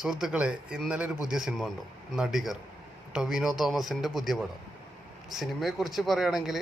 സുഹൃത്തുക്കളെ ഇന്നലെ ഒരു പുതിയ സിനിമ ഉണ്ടോ നടികർ. ടൊവിനോ തോമസിന്റെ പുതിയ പടം. സിനിമയെക്കുറിച്ച് പറയുകയാണെങ്കിൽ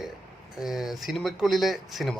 സിനിമയ്ക്കുള്ളിലെ സിനിമ.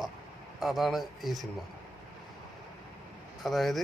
അതാണ് ഈ സിനിമ. അതായത്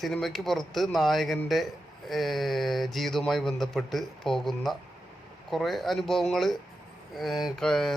സിനിമയ്ക്ക് പുറത്ത് നായകന്റെ ജീവിതവുമായി ബന്ധപ്പെട്ട് പോകുന്ന കുറേ അനുഭവങ്ങൾ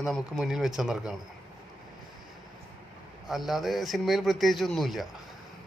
നമുക്ക് മുന്നിൽ വെച്ച് തന്നിറക്കാണ് അല്ലാതെ സിനിമയിൽ പ്രത്യേകിച്ച് ഒന്നുമില്ല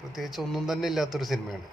പ്രത്യേകിച്ച് ഒന്നും തന്നെ ഇല്ലാത്തൊരു സിനിമയാണ്.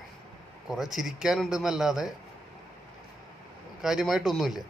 കുറേ ചിരിക്കാനുണ്ടെന്നല്ലാതെ കാര്യമായിട്ടൊന്നുമില്ല.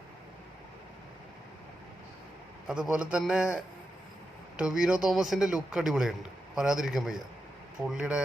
അതുപോലെ തന്നെ ടൊവീനോ തോമസിന്റെ ലുക്ക് അടിപൊളിയുണ്ട്. പറയാതിരിക്കാൻ വയ്യ. പുള്ളിയുടെ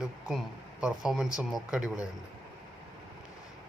ലുക്കും പെർഫോമൻസും ഒക്കെ അടിപൊളിയുണ്ട്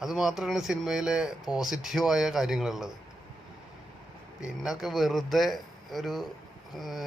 അതുമാത്രമാണ് സിനിമയിലെ പോസിറ്റീവായ കാര്യങ്ങളുള്ളത്. പിന്നൊക്കെ വെറുതെ ഒരു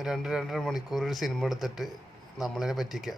രണ്ട് രണ്ടര മണിക്കൂർ ഒരു സിനിമ എടുത്തിട്ട് നമ്മളതിനെ പറ്റിക്കുക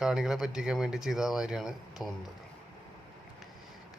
കാണികളെ പറ്റിക്കാൻ വേണ്ടി ചെയ്ത മാതിരിയാണ് തോന്നുന്നത്.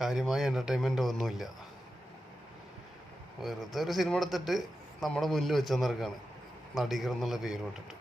കാര്യമായ എന്റർടൈൻമെന്റ് ഒന്നുമില്ല. വെറുതെ ഒരു സിനിമ എടുത്തിട്ട് നമ്മുടെ മുന്നിൽ വെച്ച് തന്നിറക്കാണ് നടികർ എന്നുള്ള പേര് വിട്ടിട്ട്.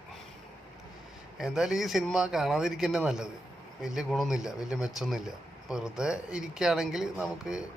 എന്തായാലും ഈ സിനിമ കാണാതിരിക്കന്നെ നല്ലത്. വലിയ ഗുണമൊന്നുമില്ല. വലിയ മെച്ചമൊന്നുമില്ല. വെറുതെ ഇരിക്കുകയാണെങ്കിൽ നമുക്ക്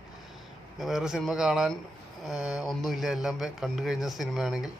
വേറെ സിനിമ കാണാൻ ഒന്നുമില്ല. എല്ലാം കണ്ടു കഴിഞ്ഞ സിനിമയാണെങ്കിൽ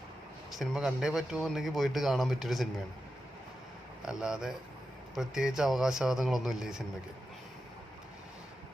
സിനിമ കണ്ടേ പറ്റുമെന്നുണ്ടെങ്കിൽ പോയിട്ട് കാണാൻ പറ്റിയൊരു സിനിമയാണ് അല്ലാതെ പ്രത്യേകിച്ച് അവകാശവാദങ്ങളൊന്നുമില്ല ഈ സിനിമയ്ക്ക്.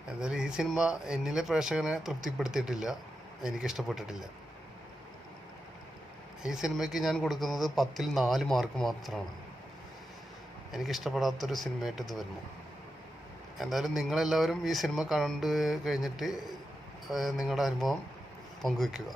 എന്തായാലും ഈ സിനിമ എന്നിലെ പ്രേക്ഷകനെ തൃപ്തിപ്പെടുത്തിയിട്ടില്ല. എനിക്കിഷ്ടപ്പെട്ടിട്ടില്ല. ഈ സിനിമയ്ക്ക് ഞാൻ കൊടുക്കുന്നത് പത്തിൽ നാല് മാർക്ക് മാത്രമാണ്. എനിക്കിഷ്ടപ്പെടാത്തൊരു സിനിമയായിട്ട് ഇത് വരുന്നു. എന്തായാലും നിങ്ങളെല്ലാവരും ഈ സിനിമ കണ്ടു കഴിഞ്ഞിട്ട് നിങ്ങളുടെ അനുഭവം പങ്കുവയ്ക്കുക.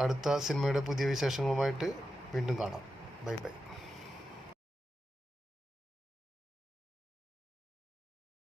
അടുത്ത സിനിമയുടെ പുതിയ വിശേഷങ്ങളുമായിട്ട് വീണ്ടും കാണാം. Bye bye.